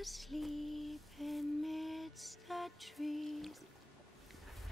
asleep amidst the trees.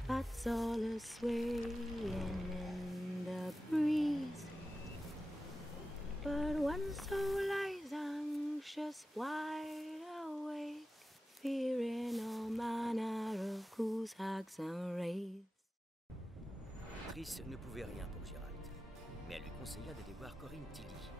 Bats all a swaying in the breeze. But one soul lies anxious, wide awake, fearing all manner of hags, and wraiths. Triss ne pouvait rien pour Gérald, mais elle lui conseilla d'aller voir Corinne Tilly,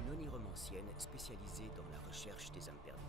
une oniromancienne spécialisée dans la recherche des âmes perdues.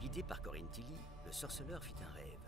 Guidé par Corinne Tilly, le sorceleur fit un rêve.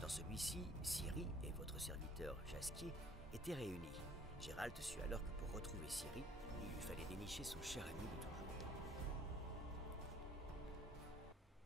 Dans celui-ci, Ciri et votre serviteur Jasquier étaient réunis. Gérald sut alors que pour retrouver Ciri, il lui fallait dénicher son cher ami de toujours.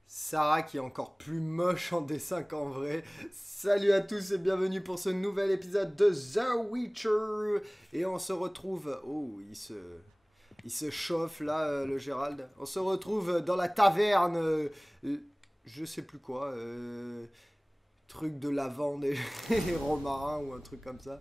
Sarah qui est encore plus moche en dessin qu'en vrai. Salut à tous et bienvenue pour ce nouvel épisode de The Witcher. Et on se retrouve... Oh, il se... Il se chauffe là, euh, le Gérald. On se retrouve dans la taverne. euh, je sais plus quoi. euh, truc de lavande et, et romarin ou un truc comme ça.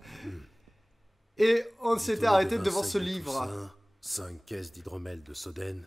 Et on s'était arrêté de devant ce livre. Cinq caisses d'hydromel de Soden.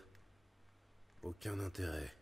Aucun intérêt.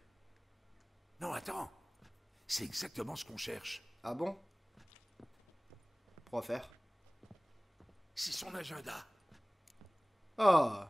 Non, attends. C'est exactement ce qu'on cherche. Ah bon? Pourquoi faire? C'est son agenda. Oh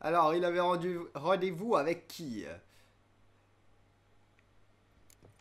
Alors, il avait rendu rendez-vous avec qui?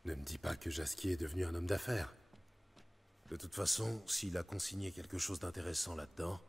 Ne me dis pas que Jasquier est devenu un homme d'affaires. De toute façon, s'il a consigné quelque chose d'intéressant là-dedans,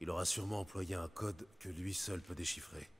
il aura sûrement employé un code que lui seul peut déchiffrer.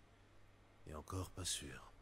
Et encore pas sûr.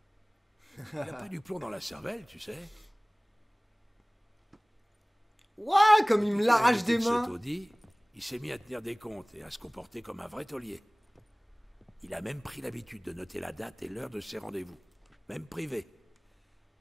Il n'a pas du plomb dans la cervelle, tu sais. Ouah, comme il me l'arrache des mains il s'est mis à tenir des comptes et à se comporter comme un vrai taulier. Il a même pris l'habitude de noter la date et l'heure de ses rendez-vous, même privé.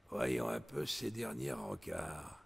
Voyons un peu ses derniers rencarts.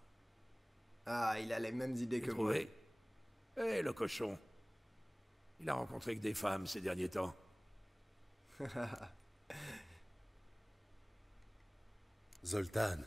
Ah, il a les mêmes idées que moi. trouvé Eh, le cochon. Il a rencontré que des femmes ces derniers temps. Zoltan,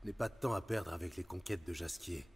je n'ai pas de temps à perdre avec les conquêtes de Jasquier.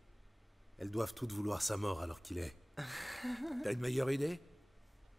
Elles doivent toutes vouloir sa mort alors qu'il est. T'as une meilleure idée?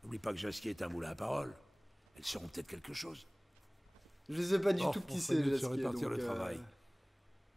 N'oublie pas que Jasquier est un moulin à parole. Elles seront peut-être quelque chose. Je sais pas du Oh, tout qui c'est, Jasquier, répartir le euh, travail.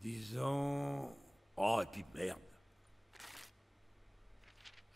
Disons... Oh, et puis merde.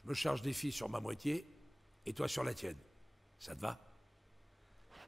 Je me charge des filles sur ma moitié, et toi sur la tienne. Ça te va?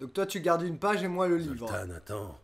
Donc toi, tu gardes une page et moi le livre. Zoltan, attends.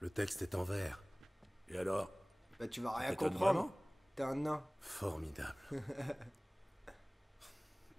Le texte est en vert. Et alors? Bah, tu vas rien comprendre. T'es un nain. Formidable.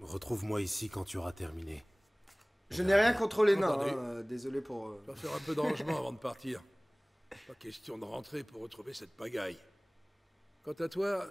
Retrouve-moi ici quand tu auras terminé. Je n'ai rien contre les nains. Hein, euh, Désolé pour. euh, Je vais faire un peu de rangement avant de partir. Pas question de rentrer pour retrouver cette pagaille. Quant à toi,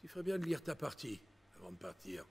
tu ferais bien de lire ta partie avant de partir.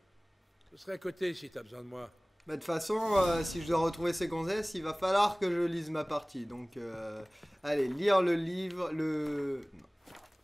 Je serai à côté si t'as besoin de moi. Bah, de toute façon, euh, si je dois retrouver ces gonzesses, il va falloir que je lise ma partie. Donc, euh, allez, lire le livre. Le.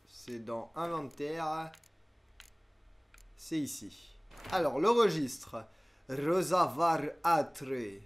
C'est dans Inventaire. C'est ici. Alors, le registre. Rosa var atre.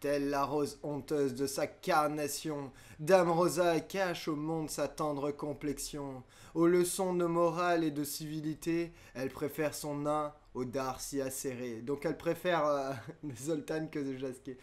Telle la rose honteuse de sa carnation, Dame Rosa cache au monde sa tendre complexion. Aux leçons de morale et de civilité, elle préfère son nain au dard si acéré. Donc elle préfère euh, Zoltan que Jasquet.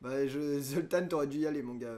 Bah, Zoltan, t'aurais dû y aller, mon gars.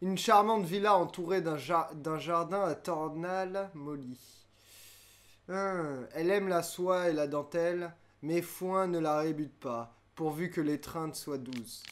Une charmante villa entourée d'un jar- d'un jardin à Tornal Molly. Hein, elle aime la soie et la dentelle, mais foin ne la rébute pas, pourvu que l'étreinte soit douce.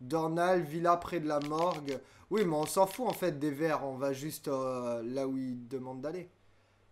Dornal, villa près de la morgue. Oui, mais on s'en fout en fait des vers, on va juste euh, là où il demande d'aller.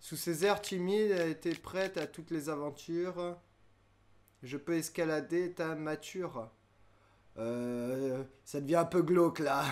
Sous ses airs timides, elle était prête à toutes les aventures. Je peux escalader ta mature. Euh, ça devient un peu glauque là.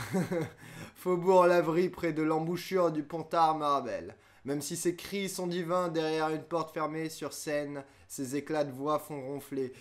Faubourg Lavry près de l'embouchure du Pontard Marabel. Même si ses cris sont divins derrière une porte fermée sur scène, ses éclats de voix font ronfler.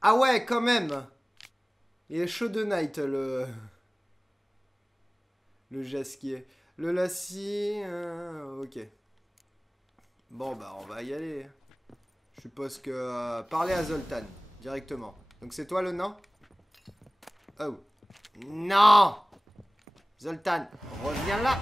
Ah ouais, quand même Il est chaud de night le. Le jasquier. Le lassi. euh, ok. Bon bah on va y aller. Je suppose que. euh, parler à Zoltan directement. Donc c'est toi le nain? Oh. Non Zoltan, reviens là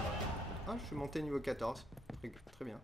Ah, je suis monté niveau 14. Très, bien.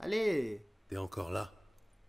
Allez T'es encore là?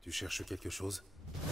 Tu cherches quelque chose?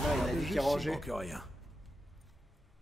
Là, il a dit qu'il rangeait. rien.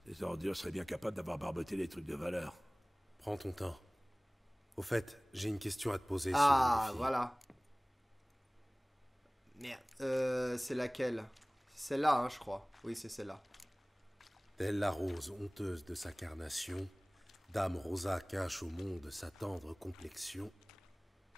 Les ordures seraient bien capables d'avoir barboté des trucs de valeur. Prends ton temps. Au fait, j'ai une question à te poser Ah, voilà. Merde. Euh, c'est laquelle? Celle-là, hein, je crois. Oui, c'est celle-là. Telle la rose honteuse de sa carnation, Dame Rosa cache au monde sa tendre complexion.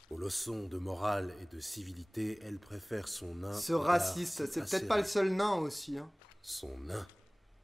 Aux leçons de morale et de civilité, elle préfère son nain. Ce raciste, c'est peut-être pas le seul nain aussi. Hein. Son nain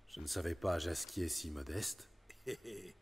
Je ne savais pas Jasquier si modeste. Hé hé,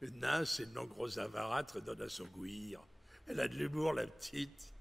Le nain, c'est le nom que Rosa Varatre donne à son gouir. Elle a de l'humour, la petite.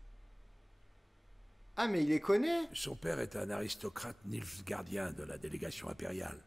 Ah, mais il les connaît Son père est un aristocrate nilfgaardien de la délégation impériale.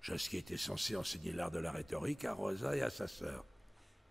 Jasquier était censé enseigner l'art de la rhétorique à Rosa et à sa sœur.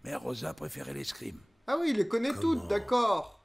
Mais Rosa préférait l'escrime. Ah oui, il les connaît toutes, d'accord.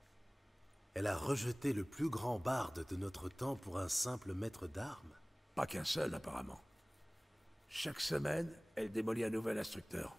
Elle a rejeté le plus grand barde de notre temps pour un simple maître d'armes. Pas qu'un seul, apparemment. Chaque semaine, elle démolit un nouvel instructeur.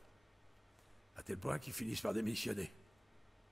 À tel point qu'ils finissent par démissionner.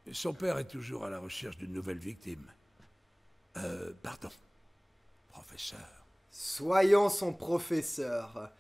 Et son père est toujours à la recherche d'une nouvelle victime. Euh, pardon. Professeur. Soyons son professeur.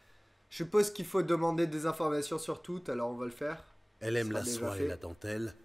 Je suppose qu'il faut demander des informations sur toutes, alors on va le faire. Elle aime la soie et la dentelle,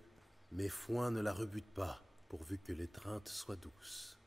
mais foin ne la rebute pas, pourvu que l'étreinte soit douce.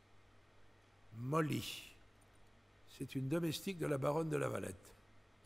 Molly. C'est une domestique de la baronne de la Valette.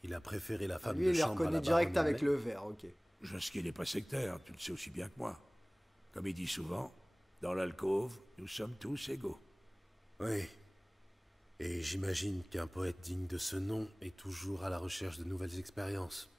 Il a préféré la femme Lui, de il chambre à reconnaît la direct avec le verre, ok. Jasquier n'est pas sectaire, tu le sais aussi bien que moi. Comme il dit souvent, dans l'alcôve, nous sommes tous égaux. Oui. Et j'imagine qu'un poète digne de ce nom est toujours à la recherche de nouvelles expériences.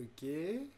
Ok.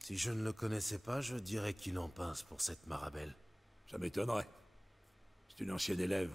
Si je ne le connaissais pas, je dirais qu'il en pince pour cette marabelle. Ça m'étonnerait. C'est une ancienne élève.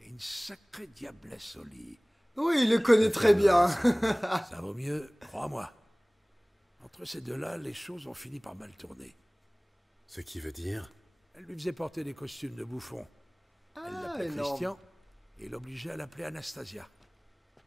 Et une sacrée diablesse au lit. Oui, il le connaît très bien. Ça vaut mieux, crois-moi. Entre ces deux-là, les choses ont fini par mal tourner. Ce qui veut dire Elle lui faisait porter des costumes de bouffon. Elle Ah, l'appelait. Christian et l'obligeait à l'appeler Anastasia.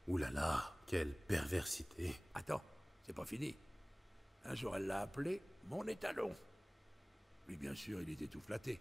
Ouh là là, quelle perversité. Attends, c'est pas fini. Un jour, elle l'a appelé mon étalon. Lui, bien sûr, il était tout flatté.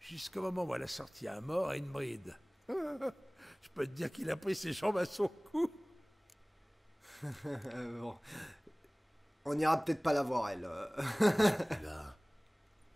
Jusqu'au moment où elle a sorti un mort et une bride. Je peux te dire qu'il a pris ses jambes à son cou. Euh, bon. On ira peut-être pas la voir, elle. euh. Là,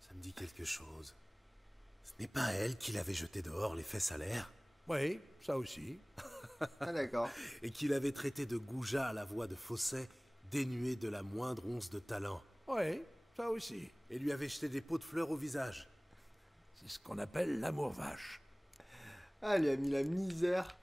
ça me dit quelque chose. Ce n'est pas elle qui l'avait jeté dehors les fesses à l'air Oui, ça aussi. ah, d'accord. et qui l'avait traité de goujat à la voix de fausset, dénué de la moindre once de talent, Oui, ça aussi. et lui avait jeté des pots de fleurs au visage. C'est ce qu'on appelle l'amour vache. Ah, elle lui a mis la misère.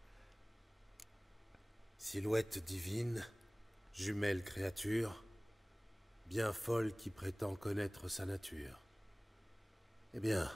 Silhouette divine, jumelle créature, bien folle qui prétend connaître sa nature. Eh bien,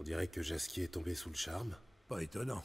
on dirait que Jasquier est tombé sous le charme. Pas étonnant.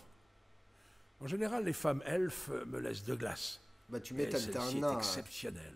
En général, les femmes elfes me laissent de glace. Bah, tu m'étonnes, t'es un nain. hein. exceptionnelle.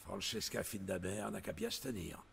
Francesca Findamer n'a qu'à bien se tenir.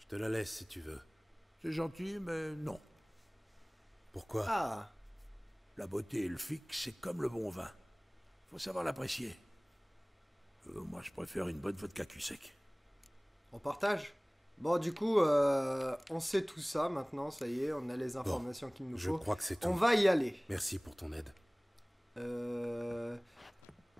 Je te la laisse si tu veux. C'est gentil, mais non. Pourquoi? Ah, La beauté elfique, c'est comme le bon vin. Faut savoir l'apprécier. Euh, moi, je préfère une bonne vodka cul sec. on partage? Bon, du coup, euh, on sait tout ça maintenant, ça y est, on a les informations qu'il nous Je faut. crois que c'est tout. On va y aller. Merci pour ton aide. Euh...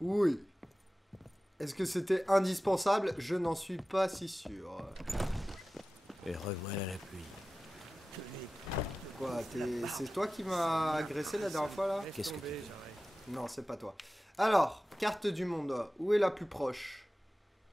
Oui. Est-ce que c'était indispensable? Je n'en suis pas si sûr. Et revoilà la pluie. Quoi, t'es- c'est toi qui m'as agressé la dernière fois là? Qu'est-ce que tu veux Non, c'est pas toi. Alors, carte du monde. Où est la plus proche?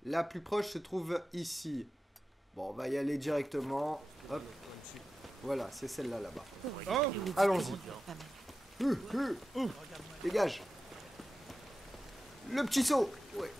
La plus proche se trouve ici. Bon, on va y aller directement. Hop. Voilà, c'est celle-là là-bas. Allons-y. Hum, hum, hum. Dégage. Le petit saut. Ouais.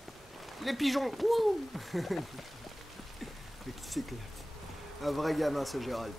Les pigeons. Wouh Mais qui s'éclate. Un vrai gamin ce Gérald.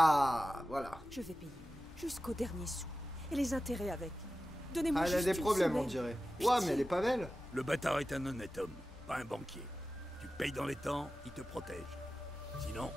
Ah, voilà. Je vais payer jusqu'au dernier sou. Et les intérêts avec. Donnez-moi Ah, elle a des problèmes, on dirait. Ouais, mais elle est pas belle. Le bâtard est un honnête homme, pas un banquier. Tu payes dans les temps, il te protège. Sinon,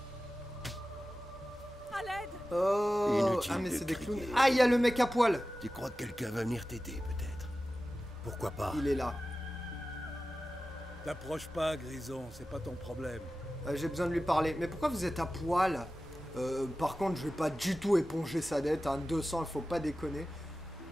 À l'aide Oh, Inutile ah mais de c'est des crier. clowns. Ah, il y a le mec à poil. Tu crois que quelqu'un va venir t'aider, peut-être? Pourquoi pas? Il est là. t'approche pas, Grison, c'est pas ton problème. Euh, J'ai besoin de lui parler. Mais pourquoi vous êtes à poil? Euh, par contre, je vais pas du tout éponger sa dette. Hein. 200, il faut pas déconner.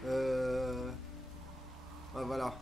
Euh... ouais, voilà.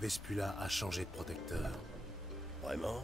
Vespula a changé de protecteur. Vraiment?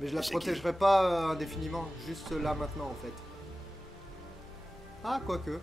Mais je la C'est qui? protégerai pas euh, indéfiniment. Juste là maintenant, en fait. Ah, quoique.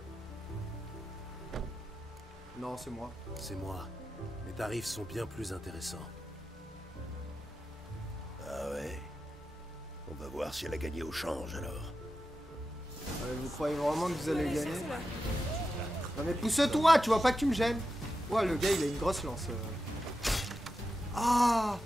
Non, c'est moi. C'est moi. Mes tarifs sont bien plus intéressants. Ah ouais On va voir si elle a gagné au change alors. Euh, vous croyez vraiment que vous allez gagner Non mais pousse-toi, tu vois pas que tu me gênes. Ouais, le gars il a une grosse lance. euh. Ah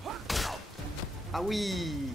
Ah oui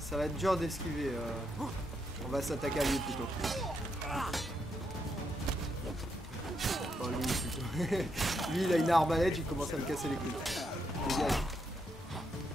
Ça va être dur d'esquiver. euh. On va s'attaquer à lui plutôt. Lui il a une arbalète, il commence à me casser les couilles. Dégage.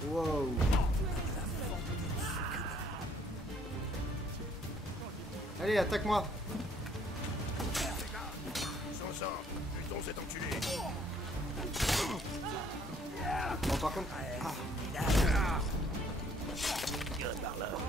Wow. Allez, attaque-moi. Bon, par contre. ah.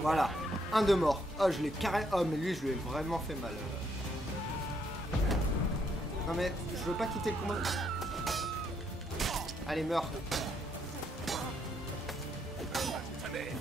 Voilà, un de mort. Oh, je l'ai carré. Oh, mais lui, je lui ai vraiment fait mal. Non, mais je veux pas quitter le combat. Allez, meurs.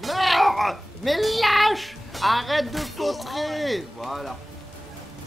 Meurs Mais lâche Arrête de poutrer Voilà.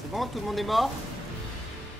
C'est bon, tout le monde est mort?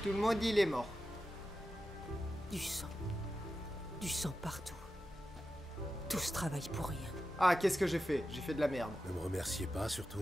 Tout le monde, il est mort. Du sang. Du sang partout. Tout ce travail pour rien. Ah, qu'est-ce que j'ai fait? J'ai fait de la merde. Ne me remerciez pas, surtout.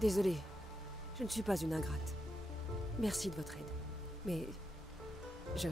Désolé, je ne suis pas une ingrate. Merci de votre aide. Mais je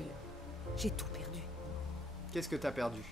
j'ai tout perdu. Qu'est-ce que t'as perdu?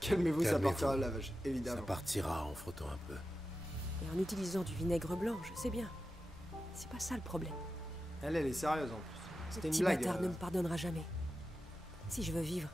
Calmez-vous, ça partira au lavage, Ça évidemment. partira en frottant un peu. Et en utilisant du vinaigre blanc, je sais bien. C'est pas ça le problème. Elle, elle est sérieuse en plus. C'était une petit blague. bâtard euh. ne me pardonnera jamais. Si je veux vivre,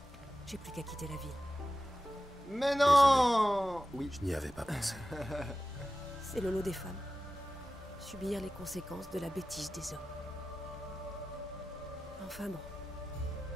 j'ai plus qu'à quitter la ville. Mais non Oui. Je n'y avais pas pensé. C'est le lot des femmes. Subir les conséquences de la bêtise des hommes. Enfin bon.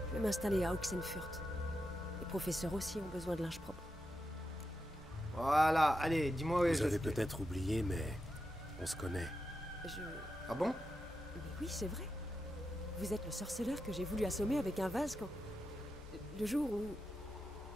Je vais m'installer à Oxenfurt. Les professeurs aussi ont besoin de linge propre. Voilà, allez, dis-moi où est Vous avez peut-être oublié, mais on se connaît. Je... Ah bon? Mais oui, c'est vrai. Vous êtes le sorceleur que j'ai voulu assommer avec un vase quand... Le jour où...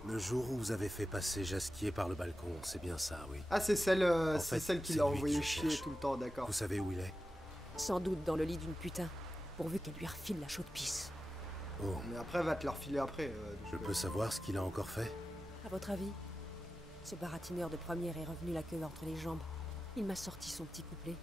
Le jour où vous avez fait passer Jasquier par le balcon, c'est bien ça, oui. Ah, c'est celle, euh, c'est celle qui l'a envoyé chier tout le temps, d'accord. Vous savez où il est? Sans doute dans le lit d'une putain. Pourvu qu'elle lui refile la chaude pisse. Oh, Mais après, elle va te le refiler après. euh, donc, je euh, peux savoir ce qu'il a encore fait? À votre avis Ce baratineur de première est revenu la queue entre les jambes. Il m'a sorti son petit couplet.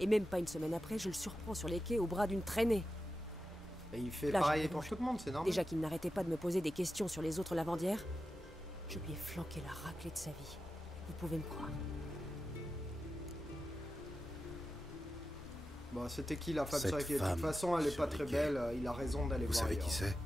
Et même pas une semaine après, je le surprends sur les quais au bras d'une traînée. Et il fait Là, pareil pour tout le monde, c'est normal. Déjà qu'il n'arrêtait pas de me poser des questions sur les autres lavandières, je lui ai flanqué la raclée de sa vie. Vous pouvez me croire. Bon, c'était qui la femme De toute façon, elle est pas très belle. euh, Il a raison d'aller Vous voir. savez qui c'est?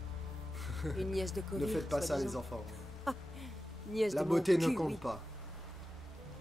Une nièce de Ne Coville, faites pas ça, les enfants. Nièce La de beauté ne cul, compte oui. pas.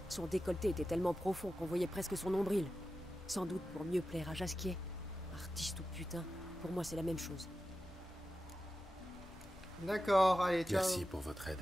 Son décolleté était tellement profond qu'on voyait presque son nombril. Sans doute pour mieux plaire à Jasquier. Artiste ou putain, pour moi c'est la même chose. D'accord, allez, ciao. Merci pour votre aide.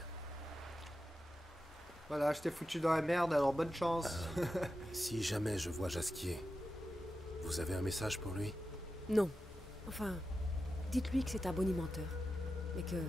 Voilà, je t'ai foutu dans la merde, alors bonne chance. Si jamais je vois Jasquier, vous avez un message pour lui? Non. Enfin, dites-lui que c'est un bonimenteur. Mais que.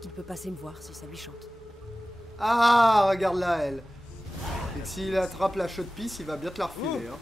qu'il peut passer me voir si ça lui chante. Ah, regarde là, elle. Et que s'il attrape la chaude pisse, il va bien te la refiler. hein.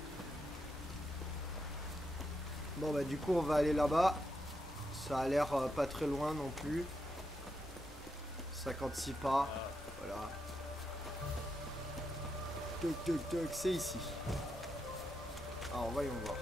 Bon, bah, du coup, on va aller là-bas. Ça a l'air euh, pas très loin non plus. 56 pas. Voilà. Toc, toc, toc, c'est ici. Alors, voyons voir.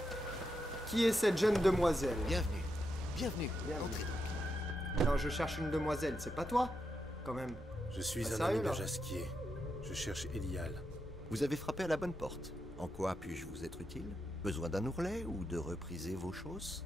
Qui est cette jeune demoiselle? Bienvenue. Bienvenue. Bienvenue. Entrez donc. Non, je cherche une demoiselle, c'est pas toi Quand même? Je suis Ah, un sérieux, ami de Jasquier. Je cherche Elial. Vous avez frappé à la bonne porte. En quoi puis-je vous être utile? Besoin d'un ourlet ou de repriser vos choses?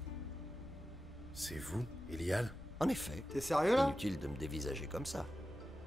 C'est vous, Elial En effet. T'es sérieux là? Inutile de me dévisager comme ça.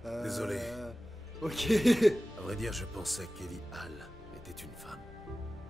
Euh, Désolé. Ok. À vrai dire, je pensais qu'Elial était une femme.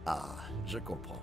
Ah, je comprends.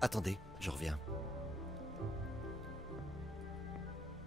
Attendez, je reviens.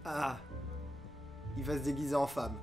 ah. Il va se déguiser en femme.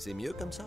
C'est mieux comme ça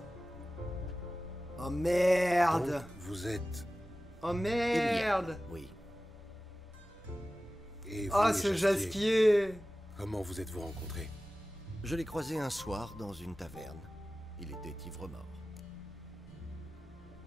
Oh merde Donc, vous êtes... Oh merde Oui. Et vous, Ah, les ce Jasquier, jasquier Comment vous êtes-vous rencontrés Je l'ai croisé un soir dans une taverne. Il était ivre-mort.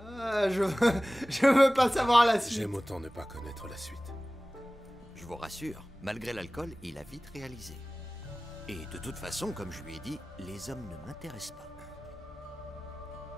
Ah, je... je veux pas savoir la suite. J'aime autant ne pas connaître la suite. Je vous rassure, malgré l'alcool, il a vite réalisé. Et de toute façon, comme je lui ai dit, les hommes ne m'intéressent pas.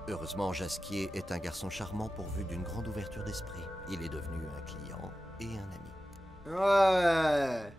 Heureusement, Jasquier est un garçon charmant pourvu d'une grande ouverture d'esprit. Il est devenu un client et un ami. Ouais.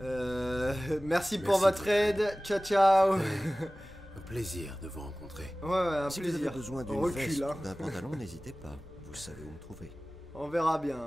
Euh, merci pour Merci, votre aide. Ciao, ciao. Ouais, Un plaisir de vous rencontrer. ouais, un si vous plaisir. avez besoin d'une veste hein. ou d'un pantalon, n'hésitez pas. Vous savez où me trouver. On verra bien.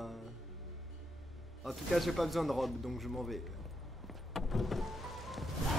En tout cas, j'ai pas besoin de robe, donc je m'en vais.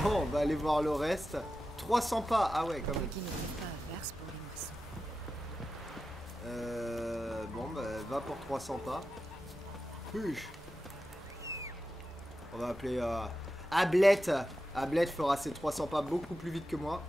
Bon, on va aller voir le reste. 300 pas. Ah ouais, quand même. Qui ne vivent pas à verse pour les moissons. Euh, bon, bah, va pour 300 pas. On va appeler euh, Ablette. Ablette fera ses 300 pas beaucoup plus vite que moi.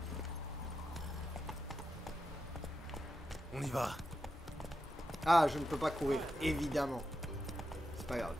On y va. Ah, je ne peux pas courir, évidemment. C'est pas grave.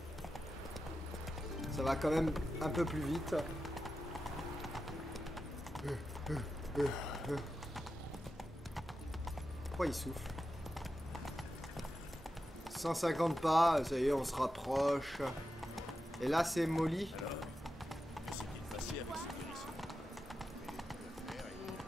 Ça va quand même un peu plus vite. Pourquoi il souffle? 150 pas, ça y est, on se rapproche. Et là, c'est Molly.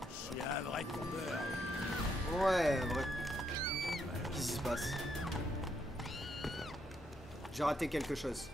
Je suis un vrai tombeur. Ouais, vrai. Qu'est-ce qui se passe? J'ai raté quelque chose.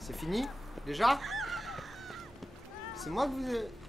C'est fini? Déjà? C'est moi que vous...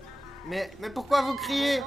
Mais, mais pourquoi vous criez?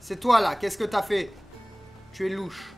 C'est toi là, qu'est-ce que t'as fait? Tu es louche.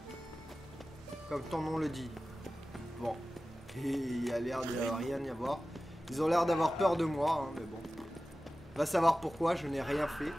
Comme ton nom le dit. Bon. Il y a l'air de rien y avoir. Ils ont l'air d'avoir peur de moi, hein, mais bon. Va savoir pourquoi, je n'ai rien fait.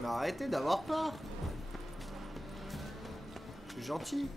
Mais arrêtez d'avoir peur. Je suis gentil.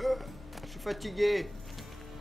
Euh, je suis fatigué.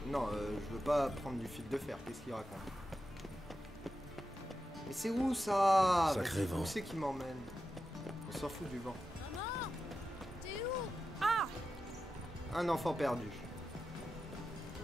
Non, euh, je veux pas prendre du fil de fer. Qu'est-ce qu'il raconte? Mais c'est où ça Sacré Vas-y, vent. Où c'est qui m'emmène On s'en fout du vent. Maman T'es où? Un enfant perdu.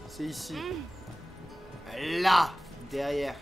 C'est ici. Là Derrière.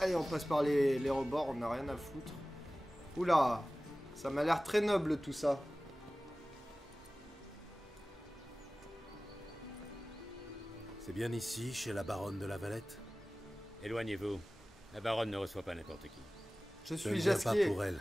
Allez, on passe par les, les rebords, on n'a rien à foutre. Oula Ça m'a l'air très noble tout ça. C'est bien ici, chez la baronne de la Valette? Éloignez-vous. La baronne ne reçoit pas n'importe qui. Je Je ne suis viens pas pour elle.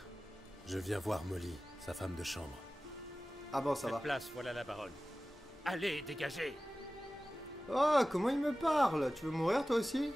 Je viens voir Molly, sa femme de chambre. Ah bon, ça va. place, voilà la baronne. Allez, dégagez Oh, comment il me parle? Tu veux mourir toi aussi?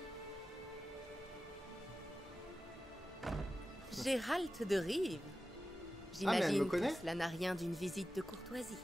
Gérald de Rive. Ah, J'imagine connaît que cela n'a rien d'une visite de courtoisie.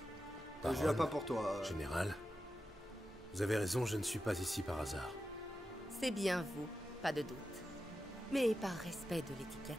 Je viens Baronne, pas pour toi. euh. Général, vous avez raison, je ne suis pas ici par hasard. C'est bien vous, pas de doute. Mais par respect de l'étiquette,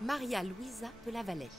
Maria Louisa de la Valette.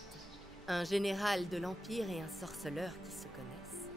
Un général de l'Empire et un sorceleur qui se connaissent.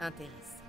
Intéressant.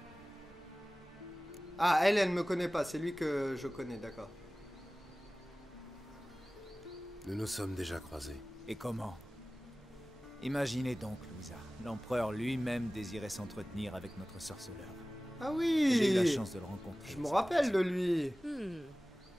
Ah, elle, elle me connaît pas. C'est lui que je connais, d'accord. Nous nous sommes déjà croisés. Et comment? Imaginez donc, Louisa. L'empereur lui-même désirait s'entretenir avec notre sorceleur. Ah J'ai eu la oui chance de le rencontrer. Je me rappelle de lui. Hmm.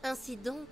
Ainsi donc,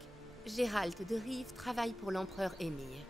Gérald de Rive travaille pour l'empereur Émir.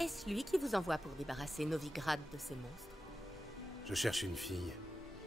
Est-ce lui qui vous envoie pour débarrasser Novigrad de ces monstres Je cherche une fille,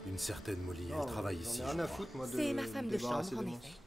une certaine Molly. Elle travaille j'en ai ici. C'est ma femme de chambre, en effet.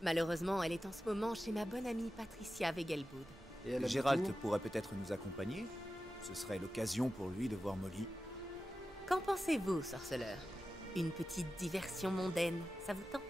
Malheureusement, elle est en ce moment chez ma bonne amie Patricia Wegelboud. Et elle habite Gérald pourrait peut-être nous accompagner. Ce serait l'occasion pour lui de voir Molly. Qu'en pensez-vous, sorceleur? Une petite diversion mondaine, ça vous tente?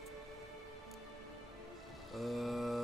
Euh...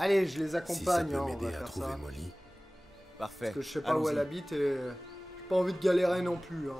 Allez, je les Si ça accompagne, peut hein, m'aider à trouver ça. Molly. Parfait. Parce que je sais pas où elle habite et j'ai pas envie de galérer non plus. Hein.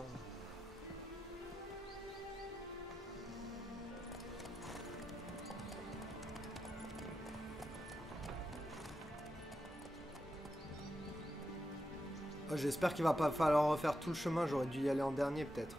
Ah, J'espère qu'il va pas falloir refaire tout le chemin, j'aurais dû y aller en dernier peut-être.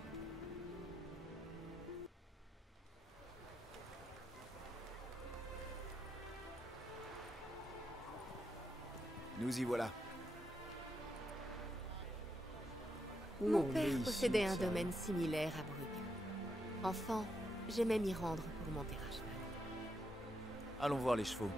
Nous y voilà. Mon père possédait un domaine similaire à Brugge. Enfant, j'aimais m'y rendre pour monter à cheval. Allons voir les chevaux.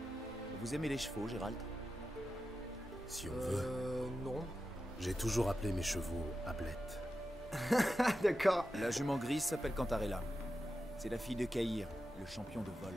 Vous aimez les chevaux, Gérald? Si on veut. Euh, non. J'ai toujours appelé mes chevaux Ablette. Ah, d'accord. La jument grise s'appelle Cantarella. C'est la fille de Caïr, le champion de vol.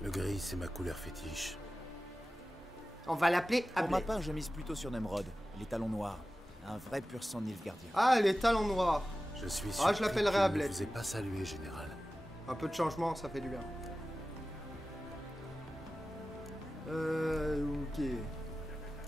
Le gris, c'est ma couleur fétiche. On va l'appeler Pour ma part, je mise plutôt sur Nemrod, les talons noirs. Un vrai pur sang Nilfgaardien. Ah, les talons noirs. Je suis Ah, je l'appellerai ne Ablette. vous ai pas salué, général. Un peu de changement, ça fait du bien. Euh, ok.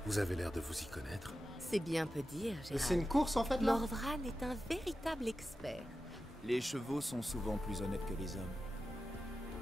Vous avez l'air de vous y connaître. C'est bien peu dire, C'est Gérald. une course en fait là Morvran est un véritable expert. Les chevaux sont souvent plus honnêtes que les hommes.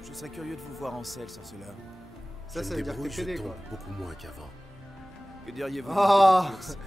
Je serais curieux de vous voir en selle, sorceleur. Ça, je ça me veut dire que je pédé tombe quoi. beaucoup moins qu'avant. Que diriez-vous Ah. course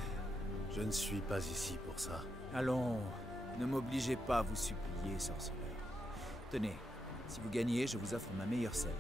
Je ne suis pas ici pour ça. Allons, ne m'obligez pas à vous supplier, sorceleur. Tenez, si vous gagnez, je vous offre ma meilleure selle.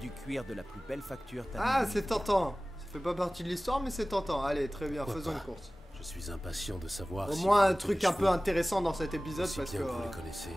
Du cuir de la plus belle facture Ah, c'est tentant. Ça fait pas partie de l'histoire, mais c'est tentant. Allez, très bien, Pourquoi faisons pas une course. Je suis impatient de savoir Au si moins un truc un peu intéressant dans cet épisode parce que. bien que vous euh, les connaissez.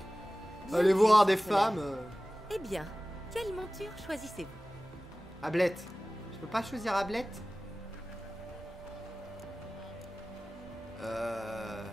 Allez voir des femmes. euh, Eh bien, quelle monture choisissez-vous? Ablette. Je peux pas choisir Ablette Euh.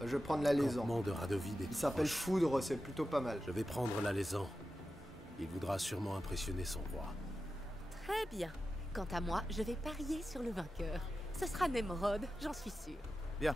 Je vais prendre la est Il s'appelle. Foudre, c'est plutôt pas mal. Je vais prendre la lézan. Il voudra sûrement impressionner son roi. Très bien. Quant à moi, je vais parier sur le vainqueur. Ce sera Nemrod, j'en suis sûre. Bien.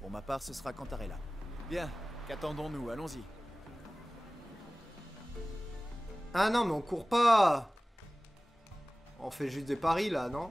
Pour ma part, ce sera Cantarella. Bien. Qu'attendons-nous? Allons-y. Ah non, mais on court pas On fait juste des paris là, non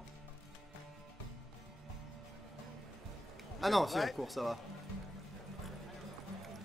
Ah non, si on court, ça va.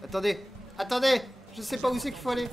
Attendez, attendez Je sais pas où c'est qu'il faut aller.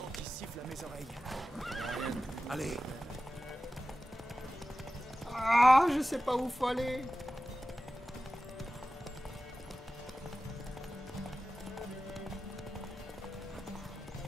Allez, Ah, je sais pas où faut aller.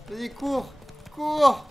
Vas-y, cours Cours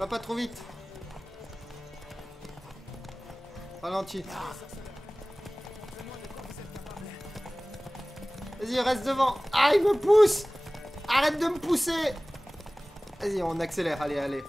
Va pas trop vite. Ralentis. Vas-y, reste devant. Ah, il me pousse Arrête de me pousser Vas-y, on accélère. Allez, allez.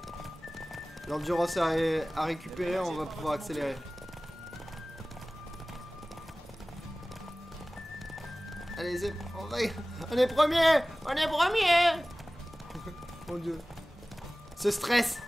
L'endurance à, on va pouvoir accélérer. Allez, on, va- on est premier On est premier Mon dieu. Ce stress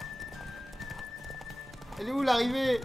Elle est où l'arrivée?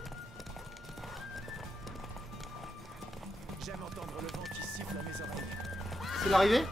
J'aime entendre le vent qui siffle à mes oreilles. C'est l'arrivée?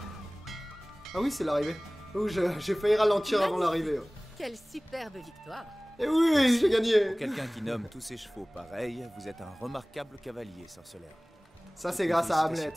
Ah oui, c'est l'arrivée. Oh, je- j'ai failli ralentir avant l'arrivée. Quelle superbe victoire Et oui, j'ai gagné Pour quelqu'un qui nomme tous ses chevaux pareil, vous êtes un remarquable cavalier, sorceleur. Ça, c'est grâce à Hamlet.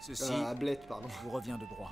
Ceci Euh, Hamlet, pardon. vous revient de droit.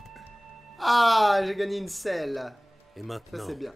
Ah, j'ai gagné une selle. Et Ça, maintenant, c'est bien.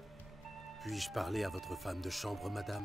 Puis-je parler à votre femme de chambre, madame?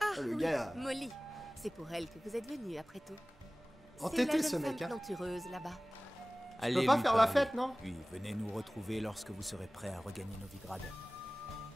Ah, le gars. Molly, c'est pour elle que vous êtes venu après tout. Entêté, C'est ce mec, femme hein. plantureuse là-bas. Allez pas lui faire la fête, non? Puis venez nous retrouver lorsque vous serez prêt à regagner Novigrad.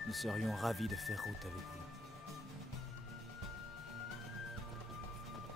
Nous serions ravis de faire route avec vous.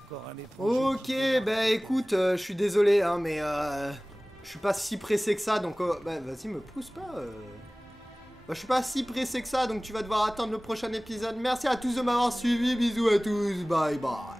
Encore un étranger Ok, bah écoute, euh, je suis désolé, hein, mais euh, je suis pas si pressé que ça, donc euh, bah vas-y, me pousse pas. Bah, je suis pas si pressé que ça, donc tu vas devoir attendre le prochain épisode. Merci à tous de m'avoir suivi, bisous à tous, bye bye.